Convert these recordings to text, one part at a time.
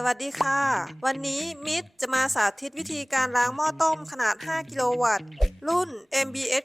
สวัสดีค่ะ วันนี้มิตรจะมาสาธิตวิธีการล้างหม้อต้มขนาด 5 กิโลวัตต์รุ่น MBS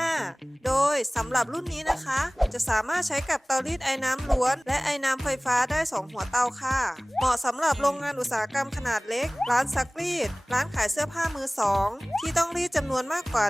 05 โดยสำหรับรุ่นนี้นะคะ จะสามารถใช้กับเตารีดไอ้น้ำล้วน และไอ้น้ำไฟฟ้าได้ 2 หัวเตาค่ะ เหมาะสำหรับโรงงานอุตสาหกรรมขนาดเล็ก ร้านซักรีด ร้านขายเสื้อผ้ามือสองที่ต้องรีดจำนวนมากกว่า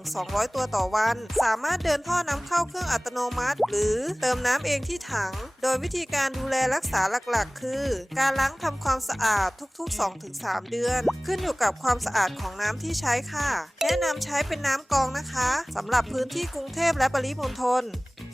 100-200 ตัวต่อวัน สามารถเดินท่อน้ำเข้าเครื่องอัตโนมัติ หรือเติมน้ำเองที่ถัง โดยวิธีการดูแลรักษาหลักๆ คือ การล้างทำความสะอาดทุกๆ 2-3 เดือน ขึ้นอยู่กับความสะอาดของน้ำที่ใช้ค่ะ แนะนำใช้เป็นน้ำกองนะคะสำหรับพื้นที่กรุงเทพและปริมณฑล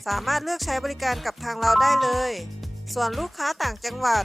สามารถเลือกใช้บริการกับทางเราได้เลย ส่วนลูกค้าต่างจังหวัด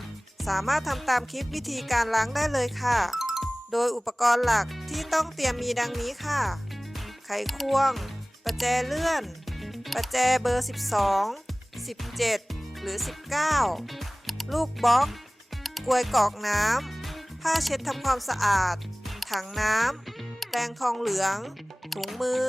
สามารถทำตามคลิปวิธีการล้างได้เลยค่ะ โดยอุปกรณ์หลักที่ต้องเตรียมมีดังนี้ค่ะ ไขควง ประแจเลื่อน ประแจเบอร์ 12 17 หรือ 19 ลูกบล็อก กลวยกรอกน้ำผ้าเช็ดทำความสะอาด ถังน้ำ แปรงทองเหลือง ถุงมือ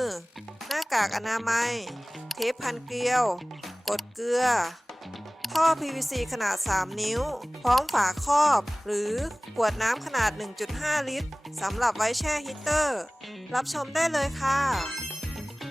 หน้ากากอนามัย เทปพันเกลียว กดเกลือ ท่อ PVC ขนาด 3 นิ้ว พร้อมฝาครอบ หรือขวดน้ำขนาด 1.5 ลิตรสำหรับไว้แช่ฮีตเตอร์ รับชมได้เลยค่ะ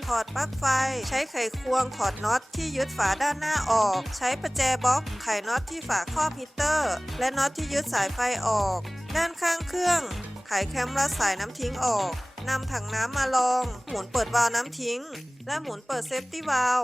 ถอดปลั๊กไฟ ใช้ไขควงถอดน็อตที่ยึดฝาด้านหน้าออก ใช้ประแจบล็อก ไขน็อตที่ฝาครอบฮีตเตอร์ และน็อตที่ยึดสายไฟออก ด้านข้างเครื่อง ไขแคมรัดสายน้ำทิ้งออกนำถังน้ำมาลอง หมุนเปิดวาล์วน้ำทิ้ง และหมุนเปิดเซฟตี้วาล์ว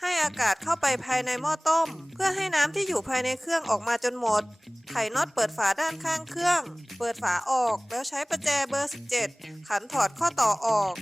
ให้อากาศเข้าไปภายในหม้อต้ม เพื่อให้น้ำที่อยู่ภายในเครื่องออกมาจนหมด ไขน็อตเปิดฝาด้านข้างเครื่อง เปิดฝาออกแล้วใช้ประแจเบอร์ 17 ขันถอดข้อต่อออก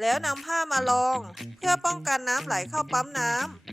แล้วนำผ้ามารอง เพื่อป้องกันน้ำไหลเข้าปั๊มน้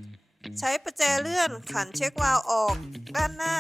ำใช้ประแจเลื่อนขันเช็ควาล์วออก ด้านหน้า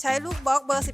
ใช้ลูกบล็อกเบอร์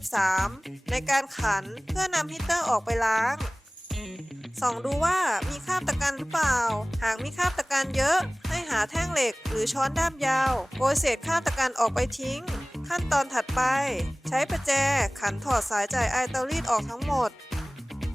13 ในการขันเพื่อนำฮีตเตอร์ออกไปล้าง ส่องดูว่ามีคราบตะกันหรือเปล่า หากมีคราบตะกันเยอะ ให้หาแท่งเหล็กหรือช้อนด้ามยาวโกยเศษคราบตะกันออกไปทิ้ง ขั้นตอนถัดไป ใช้ประแจขันถอดสายจ่ายไอเตารีดออกทั้งหมด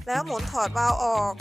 แล้วหมุนถอดวาล์วออก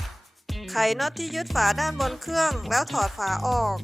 ไขน็อตที่ยึดฝาด้านบนเครื่องแล้วถอดฝาออก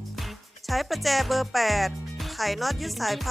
ใช้ประแจเบอร์ 8 ไขน็อตยึดสายไฟ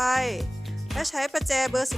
และใช้ประแจเบอร์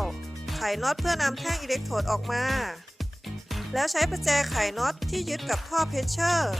19 ไขน็อตเพื่อนำแท่งอิเล็กโทรดออกมา แล้วใช้ประแจไขน็อตที่ยึดกับท่อเพชเชอร์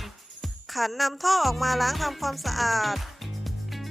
ขันนำท่อออกมาล้างทำความสะอาด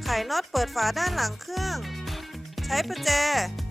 ไขน็อตเปิดฝาด้านหลังเครื่อง ใช้ประแจ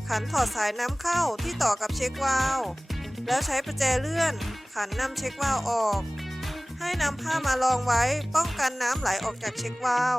ขันถอดสายน้ำเข้าที่ต่อกับเช็ควาล์วแล้วใช้ประแจเลื่อน ขันนำเช็ควาล์วออก ให้นำผ้ามารองไว้ป้องกันน้ำไหลออกจากเช็ควาล์ว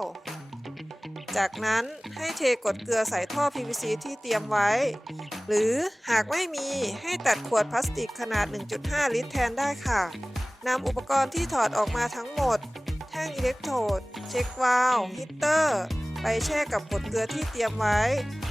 จากนั้นให้เทกดเกลือใส่ท่อ PVC ที่เตรียมไว้ หรือหากไม่มีให้ตัดขวดพลาสติกขนาด 1.5 ลิตรแทนได้ค่ะนำอุปกรณ์ที่ถอดออกมาทั้งหมด แท่งอิเล็กโทรด เช็ควาล์วฮีตเตอร์ ไปแช่กับกดเกลือที่เตรียมไว้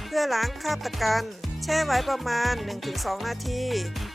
เพื่อล้างคราบตะกัน แช่ไว้ประมาณ 1-2 นาที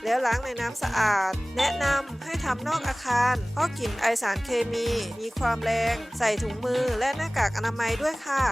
แล้วล้างในน้ำสะอาด แนะนำให้ทำนอกอาคาร เพราะกลิ่นไอสารเคมี มีความแรง ใส่ถุงมือและหน้ากากอนามัยด้วยค่ะ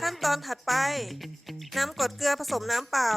ขั้นตอนถัดไปนำกรดเกลือผสมน้ำเปล่า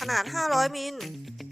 ขนาด 500 มิล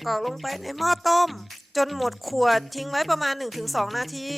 กรอกลงไปในหม้อต้ม จนหมดขวดทิ้งไว้ประมาณ 1-2 นาที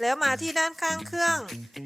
แล้วมาที่ด้านข้างเครื่อง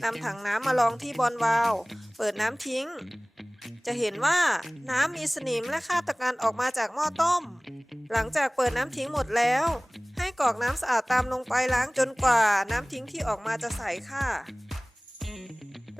นำถังน้ำมาลองที่บอลวาล์วเปิดน้ำทิ้ง จะเห็นว่าน้ำมีสนิมและคราบตะกันออกมาจากหม้อต้ม หลังจากเปิดน้ำทิ้งหมดแล้ว ให้กรอกน้ำสะอาดตามลงไปล้างจนกว่าน้ำทิ้งที่ออกมาจะใสค่ะ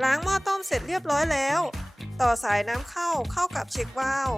ล้างหม้อต้มเสร็จเรียบร้อยแล้ว ต่อสายน้ำเข้าเข้ากับเช็ควาล์ว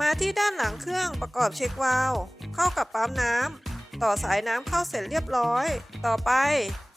มาที่ด้านหลังเครื่องประกอบเช็ควาล์วเข้ากับปั๊มน้ำต่อสายน้ำเข้าเสร็จเรียบร้อย ต่อไป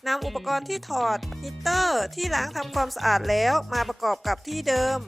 นำอุปกรณ์ที่ถอดฮีเตอร์ที่ล้างทำความสะอาดแล้วมาประกอบกับที่เดิม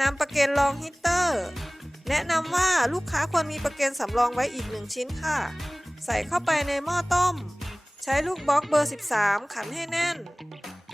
นำประเกนรองฮีเตอร์ แนะนำว่าลูกค้าควรมีประเกนสำรองไว้อีกหนึ่งชิ้นค่ะ ใส่เข้าไปในหม้อต้ม ใช้ลูกบล็อกเบอร์ 13 ขันให้แน่น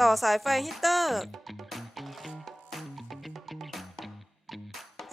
ต่อสายไฟฮีตเตอร์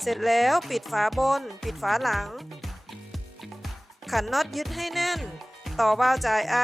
เสร็จแล้วปิดฝาบน ปิดฝาหลัง ขันน็อตยึดให้แน่น ต่อวาล์วจ่ายไอ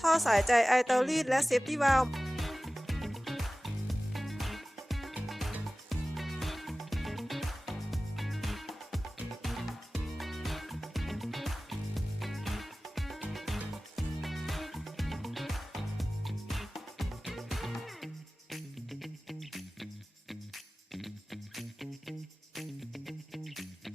ท่อสายจ่ายไอเตารีดและเซฟตี้วาล์ว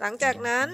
หลังจากนั้น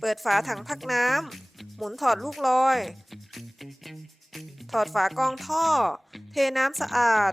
เปิดฝาถังพักน้ำหมุนถอดลูกลอย ถอดฝากองท่อ เทน้ำสะอาด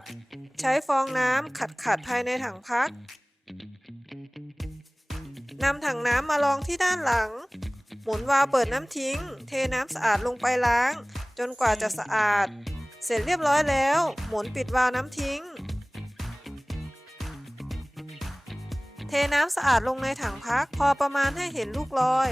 ใช้ฟองน้ำขัดขัดภายในถังพักนำถังน้ำมาลองที่ด้านหลัง หมุนวาล์วเปิดน้ำทิ้ง เทน้ำสะอาดลงไปล้าง จนกว่าจะสะอาด เสร็จเรียบร้อยแล้ว หมุนปิดวาล์วน้ำทิ้ง เทน้ำสะอาดลงในถังพักพอประมาณให้เห็นลูกลอย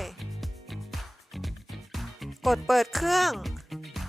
กดเปิดเครื่อง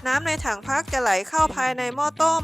น้ำในถังพักจะไหลเข้าภายในหม้อต้ม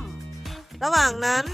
ระหว่างนั้น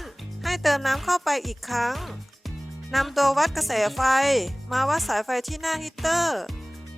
ให้เติมน้ำเข้าไปอีกครั้งนำตัววัดกระแสไฟ มาวัดสายไฟที่หน้าฮีเตอร์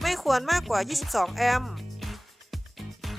ไม่ควรมากกว่า 22 แอมป์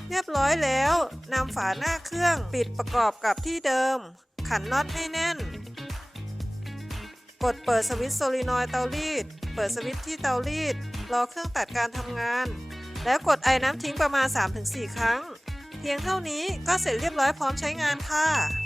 เรียบร้อยแล้วนำฝาหน้าเครื่องปิดประกอบกับที่เดิม ขันน็อตให้แน่น กดเปิดสวิตช์โซลินอยด์เตารีด เปิดสวิตช์ที่เตารีด รอเครื่องตัดการทำงาน แล้วกดไอน้ำทิ้งประมาณ 3-4 ครั้ง เพียงเท่านี้ก็เสร็จเรียบร้อยพร้อมใช้งานค่ะ